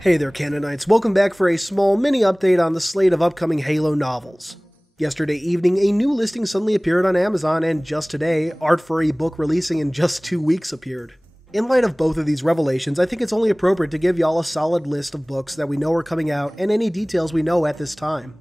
Hey there, Canonites. Welcome back for a small mini update on the slate of upcoming Halo novels. Yesterday evening, a new listing suddenly appeared on Amazon, and just today, art for a book releasing in just two weeks appeared. In light of both of these revelations, I think it's only appropriate to give y'all a solid list of books that we know are coming out and any details we know at this time.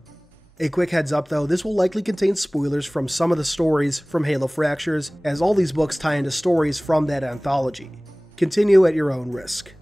A quick heads up though, this will likely contain spoilers from some of the stories from Halo Fractures, as all these books tie into stories from that anthology. Continue at your own risk.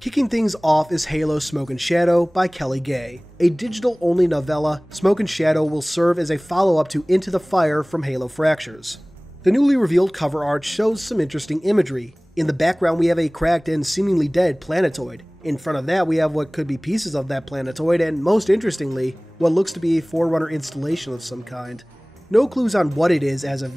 Kicking things off is Halo Smoke and Shadow by Kelly Gay. A digital only novella, Smoke and Shadow will serve as a follow up to Into the Fire from Halo Fractures. The newly revealed cover art shows some interesting imagery. In the background, we have a cracked and seemingly dead planetoid. In front of that, we have what could be pieces of that planetoid, and most interestingly, what looks to be a Forerunner installation of some kind. No clues on what it is as of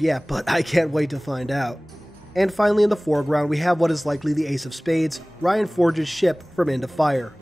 yet, but I can't wait to find out. And finally in the foreground we have what is likely the Ace of Spades, Rion Forge's ship from Into Fire.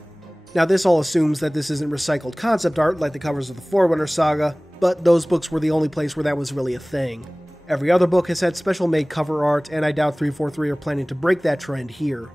Now this all assumes that this isn't recycled concept art like the covers of the Forerunner saga, but those books were the only place where that was really a thing. Every other book has had special made cover art, and I doubt 343 are planning to break that trend here.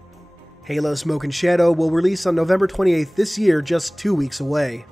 Halo Smoke and Shadow will release on November 28th this year, just two weeks away.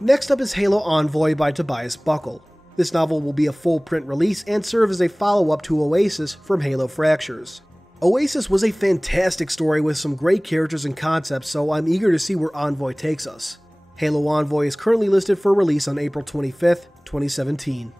Next up is Halo Envoy by Tobias Buckell. This novel will be a full print release and serve as a follow up to Oasis from Halo Fractures. Oasis was a fantastic story with some great characters and concepts, so I'm eager to see where Envoy takes us. Halo Envoy is currently listed for release on April 25th, 2017.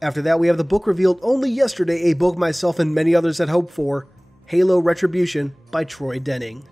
After that, we have the book revealed only yesterday, a book myself and many others had hoped for Halo Retribution by Troy Denning.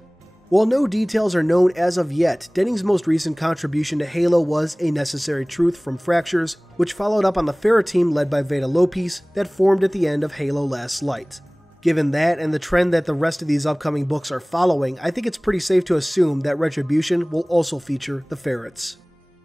While no details are known as of yet, Denning's most recent contribution to Halo was A Necessary Truth from Fractures, which followed up on the Ferret team led by Veta Lopez that formed at the end of Halo Last Light. Given that and the trend that the rest of these upcoming books are following, I think it's pretty safe to assume that Retribution will also feature the Ferrets.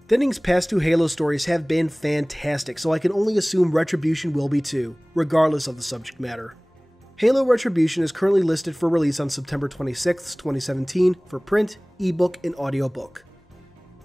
Denning's past two Halo stories have been fantastic, so I can only assume Retribution will be too, regardless of the subject matter. Halo Retribution is currently listed for release on September 26, 2017 for print, ebook, and audiobook.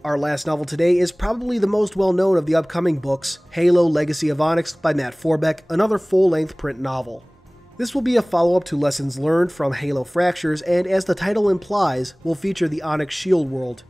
Our last novel today is probably the most well known of the upcoming books, Halo Legacy of Onyx by Matt Forbeck, another full length print novel. This will be a follow up to lessons learned from Halo Fractures, and as the title implies, will feature the Onyx Shield world.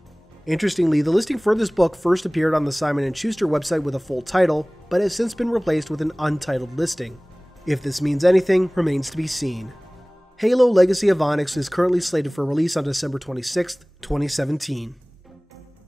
Interestingly, the listing for this book first appeared on the Simon & Schuster website with a full title, but has since been replaced with an untitled listing. If this means anything remains to be seen. Halo Legacy of Onyx is currently slated for release on December 26, 2017.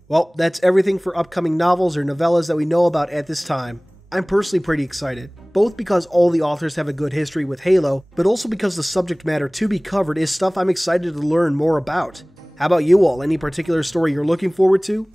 Well, that's everything for upcoming novels or novellas that we know about at this time. I'm personally pretty excited, both because all the authors have a good history with Halo, but also because the subject matter to be covered is stuff I'm excited to learn more about. How about you all? Any particular story you're looking forward to?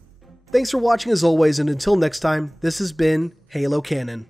Thanks for watching as always, and until next time, this has been Halo Canon.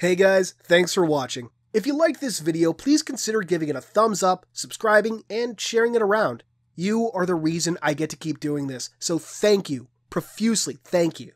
Hey guys, thanks for watching. If you liked this video, please consider giving it a thumbs up, subscribing, and sharing it around. You are the reason I get to keep doing this, so thank you, profusely thank you.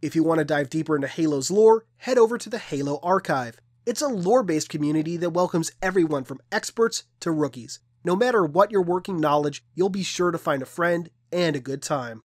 If you want to dive deeper into Halo's lore, head over to the Halo Archive. It's a lore based community that welcomes everyone from experts to rookies. No matter what your working knowledge, you'll be sure to find a friend and a good time.